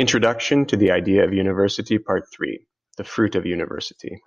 Introduction to the Idea of University Part 3 The Fruit of University.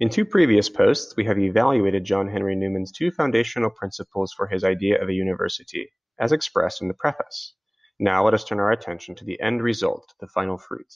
In two previous posts, we have evaluated John Henry Newman's two foundational principles for his idea of a university, as expressed in the preface. Now let us turn our attention to the end result, the final fruit,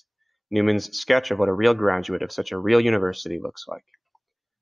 Newman's sketch of what a real graduate of such a real university looks like.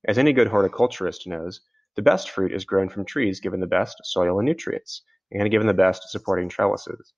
As any good horticulturist knows, the best fruit is grown from trees given the best soil and nutrients, and given the best supporting trellises.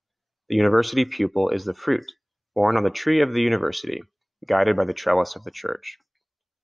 The university pupil is the fruit, born on the tree of the university, guided by the trellis of the church.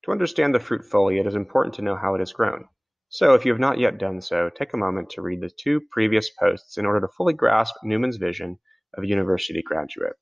To understand the fruit fully, it is important to know how it is grown. So, if you have not yet done so, take a moment to read the two previous posts in order to fully grasp Newman's vision of a university graduate.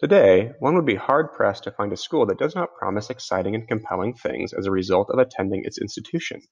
Today, one would be hard pressed to find a school that does not promise exciting and compelling things as a result of attending its institution.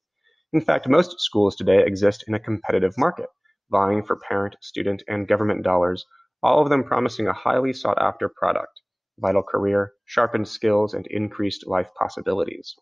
In fact, most schools today exist in a competitive market vying for parent, student, and government dollars, all of them promising a highly sought after product, vital career, sharpened skills, and increased life possibilities.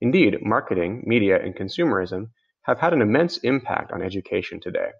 Indeed, marketing, media, and consumerism have had an immense impact on education today.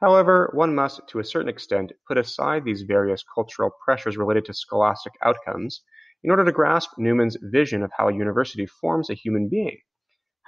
However, one must, to a certain extent, put aside these various cultural pressures related to scholastic outcomes in order to grasp Newman's vision of how a university forms a human being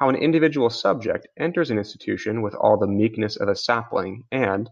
how an individual subject enters an institution with all the meekness of a sapling and,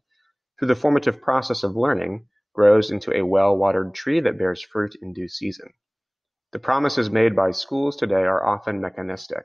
through the formative process of learning, grows into a well watered tree that bears fruit in due season. The promises made by schools today are often mechanistic.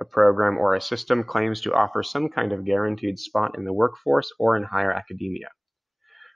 A program or a system claims to offer some kind of guaranteed spot in the workforce or in higher academia.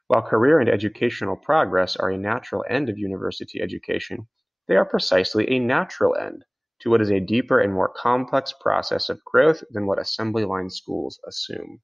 While career and educational progress are a natural end of university education, they are precisely a natural end to what is a deeper and more complex process of growth than what assembly line schools assume.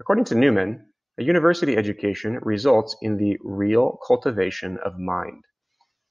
According to Newman, a university education results in the real cultivation of mind.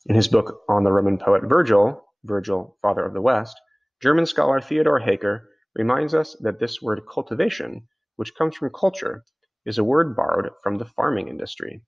In his book on the Roman poet Virgil, Virgil, father of the West, German scholar Theodor Haecker reminds us that this word cultivation, which comes from culture, is a word borrowed from the farming industry.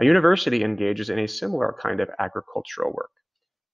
A university engages in a similar kind of agricultural work.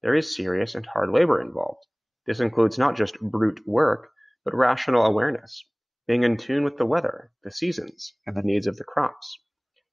There is serious and hard labor involved. This includes not just brute work, but rational awareness, being in tune with the weather, the seasons, and the needs of the crops.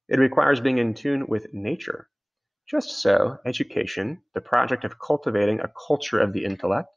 It requires being in tune with nature. Just so, education, the project of cultivating a culture of the intellect,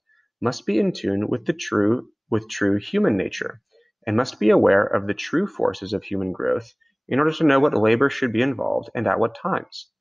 must be in tune with the true with true human nature, and must be aware of the true forces of human growth in order to know what labor should be involved and at what times.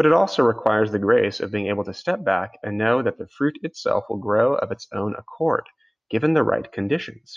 But it also requires the grace of being able to step back and know that the fruit itself will grow of its own accord, given the right conditions.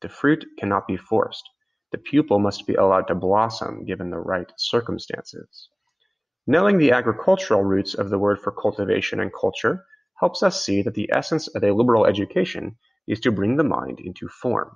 The fruit cannot be forced. The pupil must be allowed to blossom given the right circumstances. Knowing the agricultural roots of the word for cultivation and culture helps us see that the essence of a liberal education is to bring the mind into form.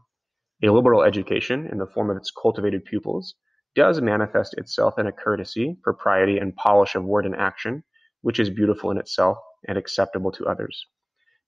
A liberal education, in the form of its cultivated pupils, does manifest itself in a courtesy, propriety, and polish of word and action, which is beautiful in itself and acceptable to others.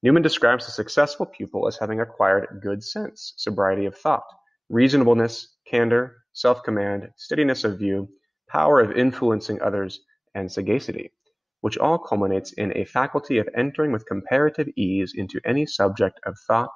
Newman describes the successful pupil as having acquired good sense, sobriety of thought, reasonableness, candor, self command, steadiness of view, power of influencing others, and sagacity, which all culminates in a faculty of entering with comparative ease into any subject of thought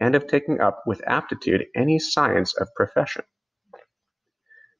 and of taking up with aptitude any science of profession.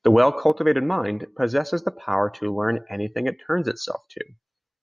The well-cultivated mind possesses the power to learn anything it turns itself to.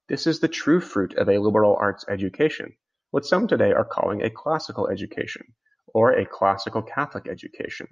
This is the true fruit of a liberal arts education, what some today are calling a classical education, or a classical Catholic education.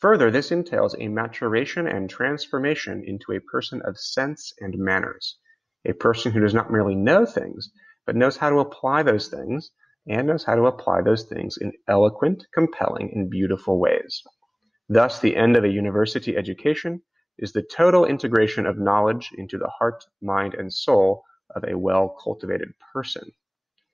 Further, this entails a maturation and transformation into a person of sense and manners, a person who does not merely know things, but knows how to apply those things, and knows how to apply those things in eloquent, compelling, and beautiful ways. Thus the end of a university education is the total integration of knowledge into the heart, mind, and soul of a well-cultivated person.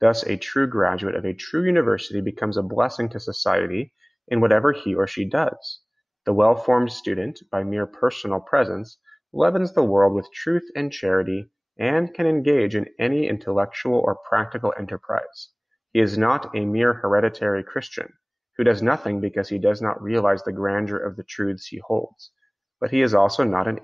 Thus a true graduate of a true university becomes a blessing to society in whatever he or she does. The well-formed student, by mere personal presence, leavens the world with truth and charity and can engage in any intellectual or practical enterprise. He is not a mere hereditary Christian who does nothing because he does not realize the grandeur of the truths he holds. But he is also not an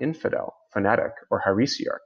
infidel, fanatic, or heresiarch,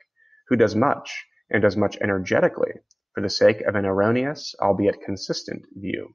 who does much, and does much energetically, for the sake of an erroneous, albeit consistent, view.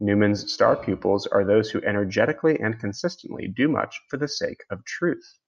Newman's star pupils are those who energetically and consistently do much for the sake of truth.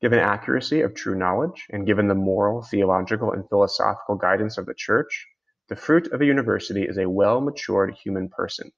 Given accuracy of true knowledge, and given the moral, theological, and philosophical guidance of the Church, the fruit of a university is a well-matured human person,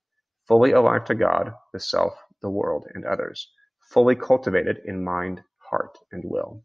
fully alive to God, the self, the world, and others, fully cultivated in mind, heart, and will.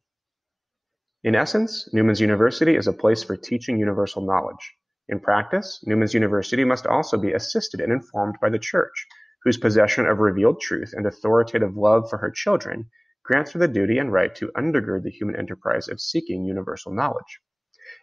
In essence, Newman's University is a place for teaching universal knowledge. In practice, Newman's University must also be assisted and informed by the Church, whose possession of revealed truth and authoritative love for her children grants her the duty and right to undergird the human enterprise of seeking universal knowledge.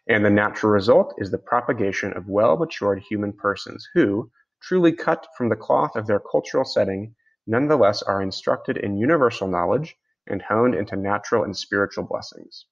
And the natural result is the propagation of well matured human persons who, truly cut from the cloth of their cultural setting, nonetheless are instructed in universal knowledge and honed into natural and spiritual blessings.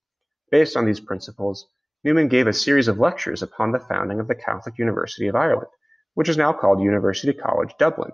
Based on these principles, Newman gave a series of lectures upon the founding of the Catholic University of Ireland, which is now called University College Dublin,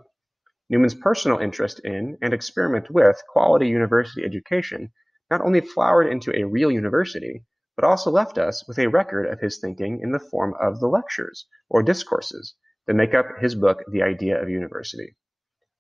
Newman's personal interest in and experiment with quality university education not only flowered into a real university, but also left us with a record of his thinking in the form of the lectures, or discourses, that make up his book, The Idea of University.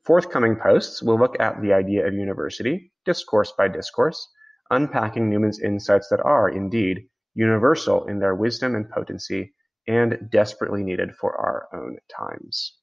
Forthcoming posts will look at the idea of university, discourse by discourse, unpacking Newman's insights that are, indeed, universal in their wisdom and potency, and desperately needed for our own times.